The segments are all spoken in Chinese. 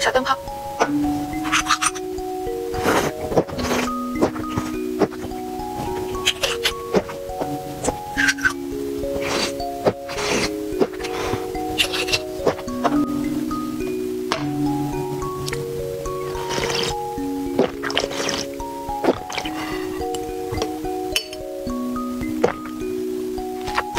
小灯泡。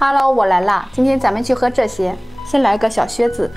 哈喽我来啦！今天咱们去喝这些，先来个小靴子。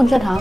凤雀糖，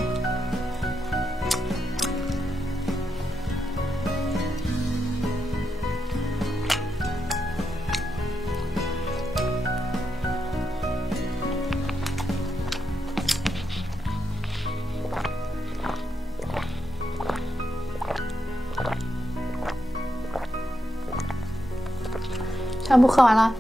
全部喝完了，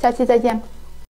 下期再见。